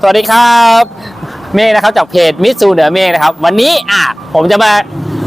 สวัสดีครับเมฆนะครับจากเพจมิสูเหนือเมฆนะครับ วันนี้อะผมจะมา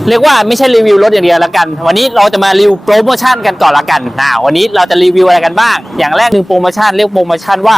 เรียกว่าไม่ใช่รีวิวรถอย่างเดียวละกัน วันนี้เราจะมารีวิวโปรโมชั่นกันก่อนละกันนะวันนี้เราจะรีวิวอะไรกันบ้าง อย่างแรกหนึ่งโปรโมชั่นเรียกโปรโมชั่นว่า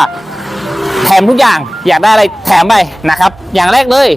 แถมทุกอย่างอยากได้อะไรแถมไปนะครับ อย่างแรกเลย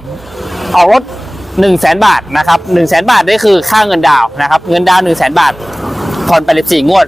ออกรถ1 0 0 0 0แบาทนะครับ1 0 0 0 0แบาทนี่คือค่าเงินดาวนะครับเงินดาวน์1 0 0 0 0แบาทผ่อนไปเลยสี่งวด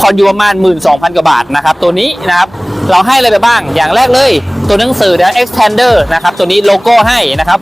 ผ่อนอยู่ประมาณ 12,000 กว่าบาทนะครับ ตัวนี้นะครับเราให้อะไรไปบ้าง อย่างแรกเลย ตัวหนังสือนะ expander นะครับ ตัวนี้โลโก้ให้นะครับ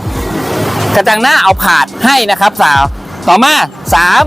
2 กระจังหน้าเอาผาดให้นะครับสาวต่อมา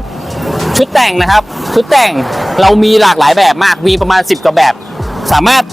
3 ชุดแต่งนะครับ ชุดแต่งเรามีหลากหลายแบบมากมีประมาณ 10กว่าแบบ สามารถ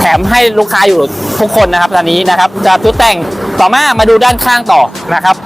แถมให้ลูกค้าอยู่ทุกคนนะครับตอนนี้นะครับจะชุดแต่งต่อมามาดูด้านข้างต่อนะครับ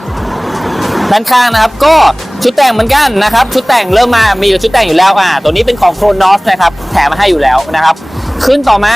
ด้านข้างนะครับ ก็ชุดแต่งเหมือนกันนะครับ ชุดแต่งเริ่มมามีชุดแต่งอยู่แล้วอ่าตัวนี้เป็นของโครนอสนะครับแถมมาให้อยู่แล้วนะครับ ขึ้นต่อมา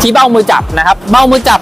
ที่เบ้ามือจับนะครับเบ้ามือจับ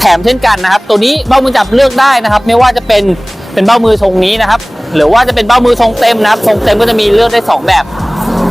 แถมเช่นกันนะครับ ตัวนี้เบ้ามือจับเลือกได้นะครับ ไม่ว่าจะเป็นเป็นเบ้ามือทรงนี้นะครับ หรือว่าจะเป็นเบ้ามือทรงเต็มนะครับทรงเต็มก็จะมีเลือกได้สองแบบ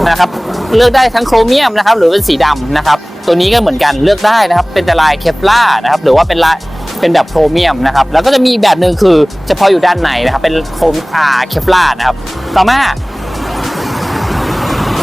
นะครับเลือกได้ทั้งโครเมียมนะครับ หรือเป็นสีดำนะครับ ตัวนี้ก็เหมือนกันเลือกได้นะครับ เป็นแต่ลายเคปล่านะครับ หรือว่าเป็นลาย เป็นแบบโครเมียมนะครับ แล้วก็จะมีแบบหนึ่งคือเฉพาะอยู่ด้านในนะครับ เป็นโครอ่าเคปลานะครับ ต่อมา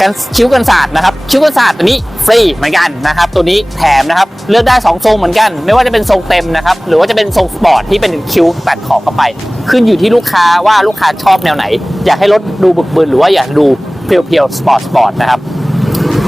กันคิ้วกันศาสตร์นะครับคิ้วกันศาสตร์ตัวนี้ฟรีเหมือนกันนะครับ ตัวนี้แถมนะครับ เลือกได้ 2 ทรงเหมือนกัน ไม่ว่าจะเป็นทรงเต็มนะครับ หรือว่าจะเป็นทรงสปอร์ตที่เป็นคิ้วตัดขอบเข้าไป ขึ้นอยู่ที่ลูกค้าว่าลูกค้าชอบแนวไหน อยากให้รถดูบึกบึนหรือว่าอยากดูเพียวๆสปอร์ตสปอร์ตนะครับ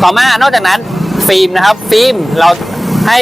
ต่อมานอกจากนั้นฟิล์มนะครับฟิล์มเราให้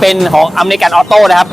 เป็นของอเมริกันออโต้นะครับ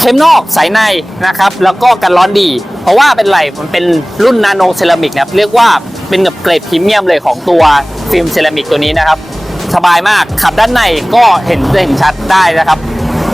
เข้มนอกใสในนะครับ แล้วก็กันร้อนดี เพราะว่าเป็นไรมันเป็นรุ่นนาโนเซรามิกนะครับเรียกว่าเป็นแบบเกรดพรีเมียมเลยของตัวฟิล์มเซรามิกตัวนี้นะครับ สบายมากขับด้านในก็เห็นเห็นชัดได้นะครับ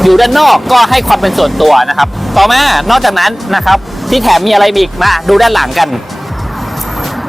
อยู่ด้านนอกก็ให้ความเป็นส่วนตัวนะครับ ต่อมานอกจากนั้นนะครับ ที่แถมมีอะไรอีกมาดูด้านหลังกัน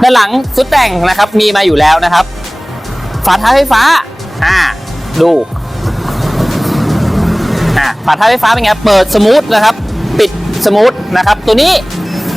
ด้านหลังชุดแต่งนะครับมีมาอยู่แล้วนะครับ ฝาท้ายไฟฟ้าอ่าดู ฝาท้ายไฟฟ้าเป็นไงเปิดสมูทนะครับ ปิดสมูทนะครับ ตัวนี้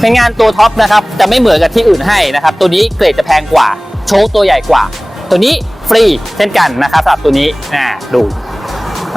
เป็นงานตัวท็อปนะครับจะไม่เหมือนกับที่อื่นให้นะครับ ตัวนี้เกรดจะแพงกว่า โชว์ตัวใหญ่กว่า ตัวนี้ฟรีเช่นกันนะครับสำหรับตัวนี้อ่าดู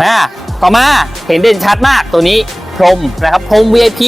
อ่าต่อมาเห็นเด่นชัดมากตัวนี้พรมนะครับพรม VIP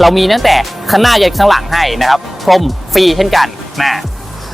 เรามีตั้งแต่ข้างหน้ายันข้างหลังให้นะครับ พรมฟรีเช่นกันนะ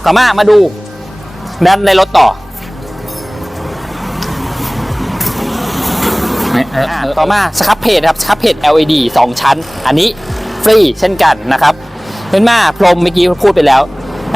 ต่อมามาดูด้านในรถต่อ อ่าต่อมาสครับเพจครับสครับเพจ LED 2 ชั้น อันนี้ฟรีเช่นกันนะครับเป็นมาพรมเมื่อกี้พูดไปแล้ว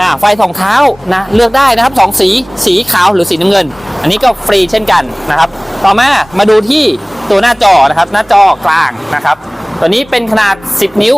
อ่าไฟสองเท้านะเลือกได้นะครับสองสีสีขาวหรือสีน้ำเงิน อันนี้ก็ฟรีเช่นกันนะครับ ต่อมามาดูที่ตัวหน้าจอนะครับ หน้าจอกลางนะครับ ตัวนี้เป็นขนาด 10 นิ้ว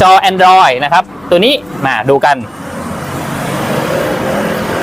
จอ Android นะครับ ตัวนี้มาดูกัน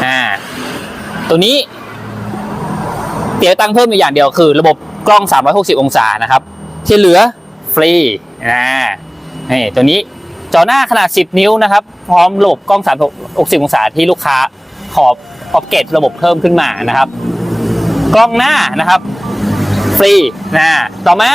อ่าตัวนี้ เดี๋ยวตั้งเพิ่มอีกอย่างเดียวคือ ระบบกล้อง 360 องศานะครับ ที่เหลือฟรีนะนี่ตัวนี้จอหน้าขนาด 10 นิ้วนะครับ พร้อมระบบกล้อง 360 องศาที่ลูกค้าขอออบเกตระบบเพิ่มขึ้นมานะครับ กล้องหน้านะครับฟรีนะต่อมา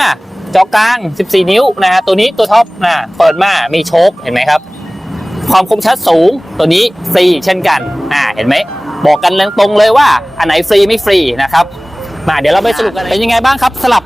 จอกลาง 14 นิ้วนะฮะตัวนี้ตัวท็อปนะเปิดมามีโชคเห็นไหมครับ ความคมชัดสูงตัวนี้ฟรีเช่นกันอ่าเห็นไหมบอกกันตรงเลยว่าอันไหนฟรีไม่ฟรีนะครับ มาเดี๋ยวเราไปสรุปกันเป็นยังไงบ้างครับสลับ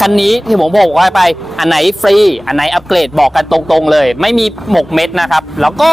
คันนี้ที่ผมบอกว่าไป อันไหนฟรี อันไหนอัปเกรดบอกกันตรงๆเลย ไม่มีหมกเม็ดนะครับ แล้วก็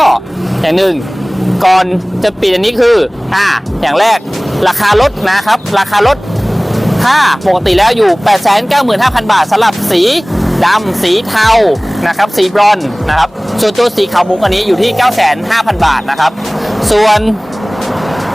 อย่างหนึ่งก่อนจะปิดอันนี้คืออ่าอย่างแรกราคารถนะครับ ราคารถถ้าปกติแล้วอยู่ 895,000 บาทสำหรับสีดำสีเทานะครับ สีบรอนนะครับ ส่วนตัวสีขาวมุกอันนี้อยู่ที่ 9,500 บาทนะครับ ส่วน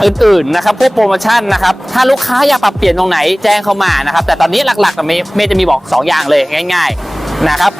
อื่นๆนะครับพวกโปรโมชั่นนะครับถ้าลูกค้าอยากปรับเปลี่ยนตรงไหนแจ้งเข้ามานะครับแต่ตอนนี้หลักๆเมย์จะมีบอก 2 อย่างเลยง่ายๆนะครับ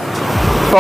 โปร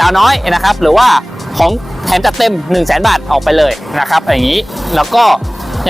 ดาวน้อยนะครับหรือว่าของแถมจัดเต็ม 1 0 0 0 0แบาทออกไปเลยนะครับอย่างนี้แล้วก็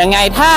ยังไงถ้า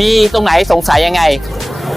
มีตรงไหนสงสัยยังไง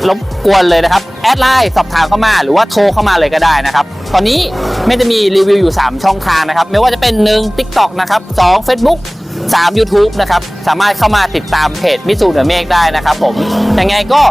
รบกวนเลยนะครับแอดไลน์สอบถามเข้ามาหรือว่าโทรเข้ามาเลยก็ได้นะครับตอนนี้ไม่จะมีรีวิวอยู่ 3 ช่องทางนะครับ ไม่ว่าจะเป็น 1 TikTok นะครับ2 Facebook 3 YouTube นะครับ สามารถเข้ามาติดตามเพจมิสูเหนือเมฆได้นะครับผมยังไงก็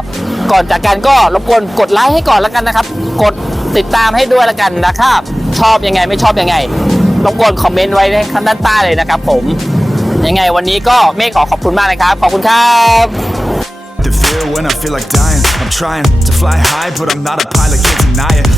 ก่อนจากกันก็รบกวนกดไลค์ให้ก่อนแล้วกันนะครับ กดติดตามให้ด้วยแล้วกันนะครับ ชอบยังไงไม่ชอบยังไงรบกวนคอมเมนต์ไว้ในข้างด้านใต้เลยนะครับ ผมยังไงวันนี้ก็เมฆขอขอบคุณมากนะครับ ขอบคุณครับ The real when I feel like dying. I'm trying to fly high, but I'm not a pilot, can't deny it.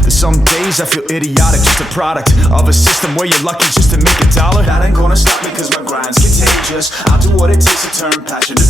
I feel idiotic, just a product of a system where you're lucky just to make a dollar. That ain't gonna stop me, cause my grind's contagious. I'll do what it takes to turn passion to